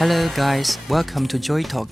Hello guys, welcome to Joy Talk，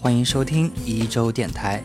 欢迎收听一周电台，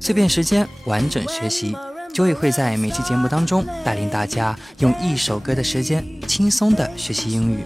碎片时间完整学习。Joy 会在每期节目当中带领大家用一首歌的时间轻松的学习英语。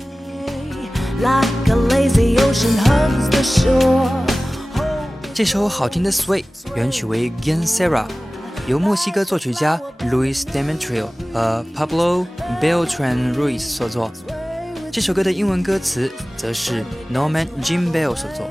这首好听的《Sway》原曲为 Gian Sara，由墨西哥作曲家 Luis Demetrio 和 Pablo Beltran Ruiz 所作。这首歌的英文歌词则是 Norman Jim Bell 所作。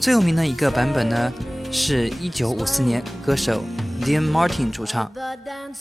最有名的一个版本呢，是一九五四年歌手 Dean Martin 主唱。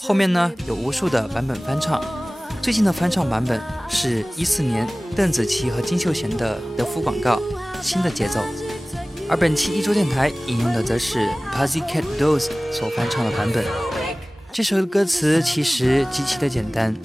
后面呢有无数的版本翻唱。最近的翻唱版本是一四年邓紫棋和金秀贤的德芙广告《新的节奏》。而本期一周电台引用的则是 Pussycat Dolls 所翻唱的版本。这首歌词其实极其的简单。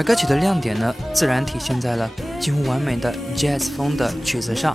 而歌曲的亮点呢，自然体现在了几乎完美的 jazz 风的曲子上，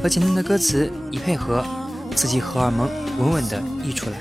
和简单的歌词一配合，刺激荷尔蒙稳稳地溢出来。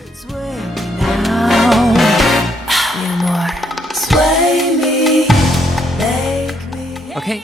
OK，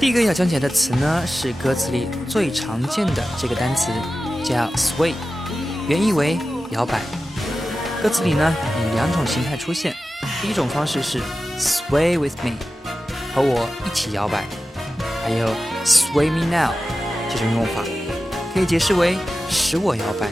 第一个要讲解的词呢，是歌词里最常见的这个单词，叫 sway，原意为摇摆。歌词里呢，以两种形态出现，第一种方式是。Sway with me，和我一起摇摆。还有 Sway me now 这种用法，可以解释为使我摇摆，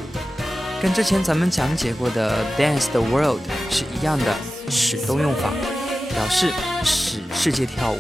跟之前咱们讲解过的 Dance the world 是一样的使动用法，表示使世界跳舞。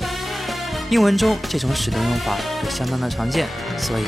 英文中这种使动用法也相当的常见，所以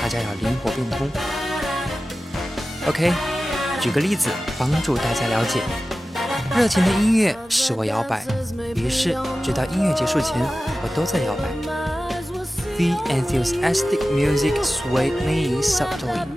大家要灵活变通。OK，举个例子帮助大家了解。热情的音乐使我摇摆，于是直到音乐结束前，我都在摇摆。The enthusiastic music swayed me softly,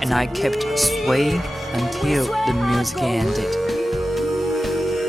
and I kept swaying until the music ended.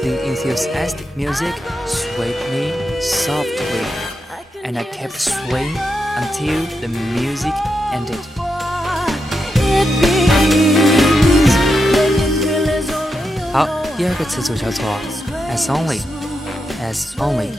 The enthusiastic music swayed me softly, and I kept swaying until the music ended. 好。第二个词组叫做 as only，as only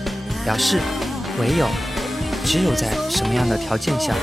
表示唯有、只有在什么样的条件下。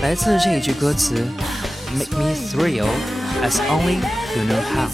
来自这一句歌词，Make me thrill as only you know how。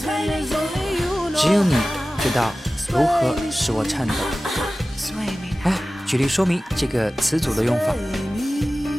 只有你知道如何使我颤抖。好，举例说明这个词组的用法。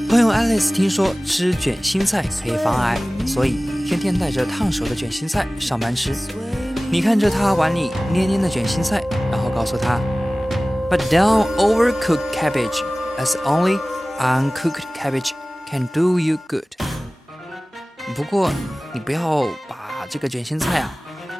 朋友 Alice 听说吃卷心菜可以防癌，所以天天带着烫手的卷心菜上班吃。你看着他碗里黏黏的卷心菜，然后告诉他：“But don't overcook cabbage, as only uncooked cabbage can do you good。”不过你不要把这个卷心菜啊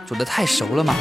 煮得太熟了嘛，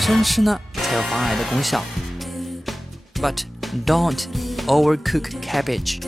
生吃呢才有防癌的功效。But don't overcook cabbage,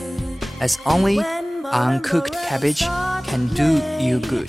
as only uncooked cabbage can do you good.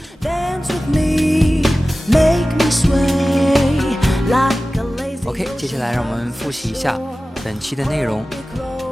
OK，接下来让我们复习一下本期的内容。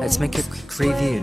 Let's make a quick review。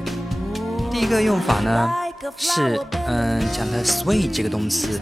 第一个用法呢是，嗯，讲的 sway 这个动词。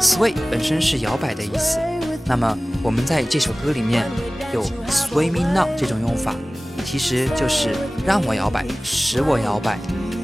sway 本身是摇摆的意思。那么我们在这首歌里面有 sway me now 这种用法，其实就是让我摇摆，使我摇摆，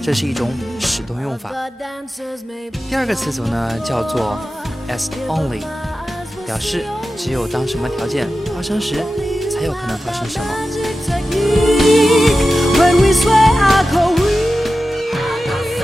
这是一种使动用法。第二个词组呢叫做 as only。表示只有当什么条件发生时，才有可能发生什么。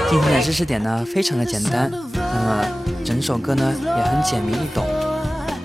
今天的知识点呢，非常的简单，那么整首歌呢也很简明易懂，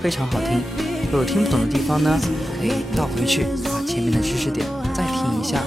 非常好听。如果有听不懂的地方呢，可以倒回去把前面的知识点再听一下。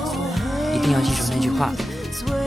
一定要记住那句话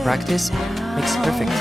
：Practice makes perfect。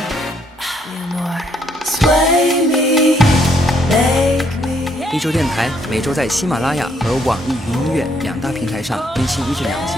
一周电台每周在喜马拉雅和网易云音乐两大平台上更新一至两集。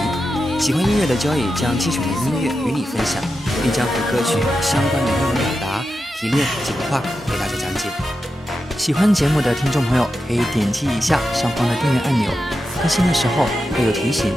喜欢音乐的交易将精选的音乐与你分享，并将和歌曲相关的英文表达提炼简化给大家讲解。喜欢节目的听众朋友可以点击一下上方的订阅按钮，更新的时候会有提醒。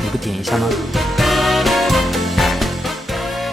你不点一下吗？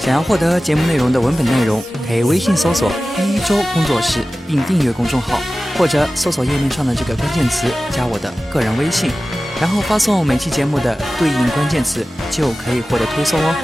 想要获得节目内容的文本内容，可以微信搜索“一周工作室”并订阅公众号。或者搜索页面上的这个关键词，加我的个人微信，然后发送每期节目的对应关键词，就可以获得推送哦。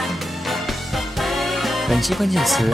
本期关键词：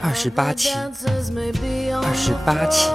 二十八期，二十八期。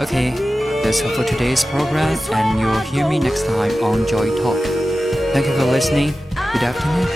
OK that's all for today's program, and you'll hear me next time on Joy Talk. Thank you for listening. Good afternoon.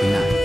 Good night.